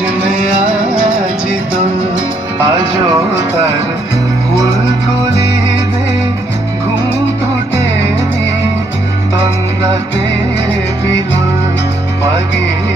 কৃষ্ণে আজিত আজ তার ফুল খুলি দে ঘুম টুটে তন্দাতে বিল পাগিয়ে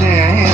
Yeah.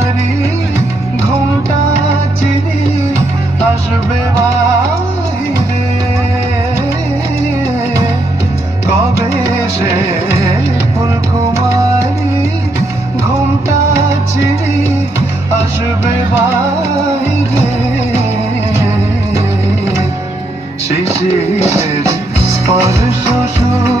শীতের স্পর্শ শুরু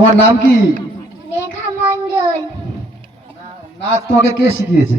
তোমার নাম কি? মেঘা মন্ডল নাচ তোমাকে কে শিখিয়েছে?